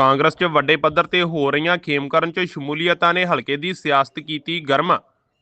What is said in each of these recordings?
ਕਾਂਗਰਸ 'ਚ ਵੱਡੇ ਪੱਧਰ ਤੇ ਹੋ ਰਹੀਆਂ ਖੇਮਕਰਨ 'ਚ ਸ਼ਮੂਲੀਅਤਾਂ ਨੇ ਹਲਕੇ ਦੀ ਸਿਆਸਤ ਕੀਤੀ ਗਰਮ।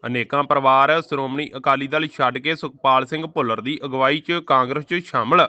ਅਨੇਕਾਂ ਪਰਿਵਾਰ ਸ਼੍ਰੋਮਣੀ ਅਕਾਲੀ ਦਲ ਛੱਡ ਕੇ ਸੁਖਪਾਲ ਸਿੰਘ ਭੁੱਲਰ ਦੀ ਅਗਵਾਈ 'ਚ ਕਾਂਗਰਸ 'ਚ ਸ਼ਾਮਲ।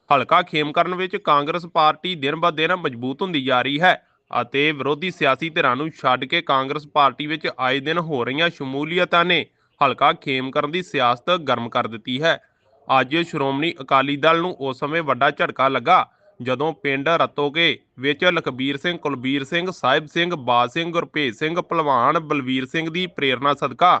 ਹਲਕਾ ਖੇਮਕਰਨ ਵਿੱਚ ਕਾਂਗਰਸ ਪਾਰਟੀ ਦਿਨ ਬ ਦਿਨ ਮਜ਼ਬੂਤ ਹੁੰਦੀ ਜਾ ਰਹੀ ਹੈ ਅਤੇ ਵਿਰੋਧੀ ਸਿਆਸੀ ਧਿਰਾਂ ਨੂੰ ਛੱਡ ਕੇ ਕਾਂਗਰਸ ਪਾਰਟੀ ਵਿੱਚ ਆਏ ਦਿਨ ਹੋ ਰਹੀਆਂ ਸ਼ਮੂਲੀਅਤਾਂ ਨੇ ਹਲਕਾ ਖੇਮਕਰਨ ਦੀ ਸਿਆਸਤ ਗਰਮ ਕਰ ਦਿੱਤੀ ਹੈ। ਅੱਜ ਸ਼੍ਰੋਮਣੀ ਅਕਾਲੀ ਦਲ ਨੂੰ ਉਸ ਸਮੇਂ ਵੱਡਾ ਝਟਕਾ ਲੱਗਾ ਜਦੋਂ ਪਿੰਡ ਰਤੋਕੇ ਵਿੱਚ ਲਖਬੀਰ ਸਿੰਘ, ਕੁਲਬੀਰ ਸਿੰਘ, ਸਾਹਿਬ ਸਿੰਘ, ਬਾਜ ਸਿੰਘ, ਗੁਰਭੇਜ ਸਿੰਘ, ਭਲਵਾਨ ਬਲਵੀਰ ਸਿੰਘ ਦੀ ਪ੍ਰੇਰਣਾ ਸਦਕਾ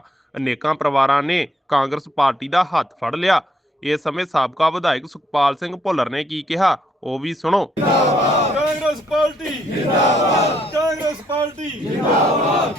ਅਨੇਕਾਂ ਪਰਿਵਾਰਾਂ ਨੇ ਕਾਂਗਰਸ ਪਾਰਟੀ ਦਾ ਹੱਥ ਫੜ ਲਿਆ। ਇਸ ਸਮੇਂ ਸਾਬਕਾ ਵਿਧਾਇਕ ਸੁਖਪਾਲ ਸਿੰਘ ਭੁੱਲਰ ਨੇ ਕੀ ਕਿਹਾ, ਉਹ ਵੀ ਸੁਣੋ। ਕਾਂਗਰਸ ਪਾਰਟੀ ਜਿੰਦਾਬਾਦ ਕਾਂਗਰਸ ਪਾਰਟੀ। ਜਿੰਦਾਬਾਦ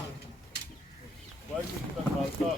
ਵਾਹਿਗੁਰੂ ਜੀ ਕਾ ਖਾਲਸਾ,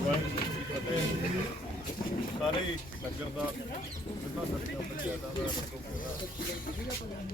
ਵਾਹਿਗੁਰੂ ਜੀ ਕੀ ਫਤਿਹ। ਸਾਰੇ ਹੀ ਨਗਰ ਦਾ ਜਿੰਨਾ ਸਾਡੀਆਂ ਪੰਚਾਇਤਾਂ ਦਾ ਰਸੋ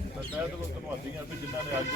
ਮੈਂ ਸ਼ਾਇਦ ਧੰਨਵਾਦੀ ਹਾਂ ਵੀ ਜਿਨ੍ਹਾਂ ਨੇ ਅੱਜ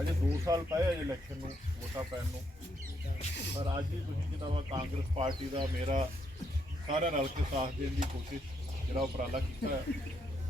ਅਜੇ 2 ਸਾਲ ਪਏ ਅਜੇ ਇਲੈਕਸ਼ਨ ਨੂੰ, ਵੋਟਾਂ ਪੈਣ ਨੂੰ। ਪਰ ਅੱਜ ਹੀ ਤੁਸੀਂ ਜਿਹੜਾ ਵਾ ਕਾਂਗਰਸ ਪਾਰਟੀ ਦਾ ਮੇਰਾ ਸਾਰਾ ਰਲ ਕੇ ਸਾਥ ਦੇਣ ਦੀ ਕੋਸ਼ਿਸ਼ ਜਿਹੜਾ ਉਪਰਾਲਾ ਕੀਤਾ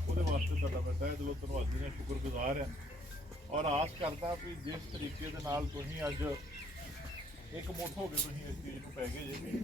ਉਹਦੇ ਵਾਸਤੇ ਤੁਹਾਡਾ ਮੈਂ ਤਹਿ ਦਿਲੋਂ ਧੰਨਵਾਦੀ ਹਾਂ, ਸ਼ੁਕਰਗੁਜ਼ਾਰ ਹਾਂ। ਔਰ ਆਸ ਕਰਦਾ ਵੀ ਜਿਸ ਤਰੀਕੇ ਦੇ ਨਾਲ ਤੁਸੀਂ ਅੱਜ ਇੱਕ ਮੁੱਠ ਹੋ ਕੇ ਤੁਸੀਂ ਇਸ ਚੀਜ਼ ਨੂੰ ਪੈ ਗਏ ਜੇ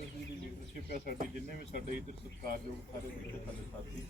ਸਾਡੀ ਦੀ ਲੀਡਰਸ਼ਿਪ ਹੈ ਸਾਡੀ ਜਿੰਨੇ ਵੀ ਸਾਡੇ ਇੱਧਰ ਸਤਿਕਾਰਯੋਗ ਸਾਰੇ ਜਿਹੜੇ ਸਾਡੇ ਸਾਥੀ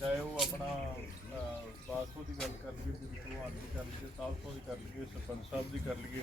ਚਾਹੇ ਉਹ ਆਪਣਾ ਅਹ, ਬਾਸੋ ਦੀ ਗੱਲ ਕਰ ਲਈਏ ਬਿਲ ਭਗਵਾਨ ਦੀ ਕਰ ਲਈਏ ਸਾਲਸੋਂ ਦੀ ਕਰ ਲਈਏ ਸਰਪੰਚ ਸਾਹਿਬ ਦੀ ਕਰ ਲਈਏ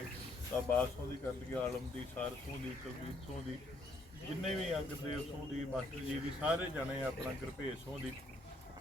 ਤਾਂ ਬਾਸੋਂ ਦੀ ਕਰ ਲਈਏ ਆਲਮ ਦੀ ਸਾਰਸੋਂ ਦੀ ਕੁਲਬੀਰ ਸੋਂ ਦੀ ਜਿੰਨੇ ਵੀ ਅੰਗਦੇਵ ਸੋਂ ਦੀ ਮਾਸਟਰ ਜੀ ਦੀ ਸਾਰੇ ਜਣੇ ਆਪਣਾ ਗੁਰਭੇਜ ਸੋਂ ਦੀ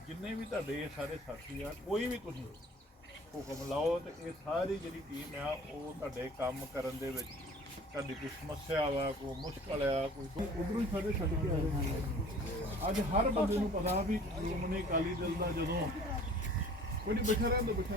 ਜਿੰਨੇ ਵੀ ਤੁਹਾਡੇ ਇਹ ਸਾਰੇ ਸਾਥੀ ਆ ਕੋਈ ਵੀ ਤੁਸੀਂ ਹੁਕਮ ਲਾਓ ਤੇ ਇਹ ਸਾਰੀ ਜਿਹੜੀ ਟੀਮ ਆ ਉਹ ਤੁਹਾਡੇ ਕੰਮ ਕਰਨ ਦੇ ਵਿੱਚ ਤੁਹਾਡੀ ਕੋਈ ਸਮੱਸਿਆ ਵਾ, ਕੋਈ ਮੁਸ਼ਕਲ ਆ, ਕੋਈ ਉਧਰੋਂ ਹੀ ਸਾਡੇ ਛੱਡ ਕੇ ਆਏ ਹਨ ਅੱਜ ਹਰ ਬੰਦੇ ਨੂੰ ਪਤਾ ਵੀ ਸ਼੍ਰੋਮਣੀ ਅਕਾਲੀ ਦਲ ਦਾ ਜਦੋਂ ਕੋਈ ਨਹੀਂ ਰਹਿੰਦਾ, ਬੈਠਾ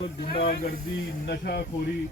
ਗੁੰਡਾਗਰਦੀ, ਨਸ਼ਾਖੋਰੀ,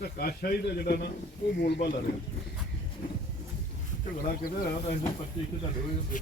ਧੱਕਾਸ਼ਾਹੀ ਦਾ ਜਿਹੜਾ ਨਾ, ਉਹ ਬੋਲ ਬਾਲਾ ਰਿਹਾ। ਝਗੜਾ ਕਿਤੇ ਹੋਇਆ ਹੁੰਦਾ ਸੀ ਪੱਚੀ ਇੱਥੇ ਤੁਹਾਡੇ ਹੋਏ ਹੁੰਦੇ?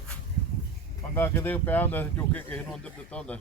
ਪੰਗਾ ਕਿਤੇ ਪਿਆ ਹੁੰਦਾ ਸੀ ਚੁੱਕ ਕੇ ਕਿਸੇ ਨੂੰ ਅੰਦਰ ਦਿੱਤਾ ਹੁੰਦਾ?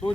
ਸੋ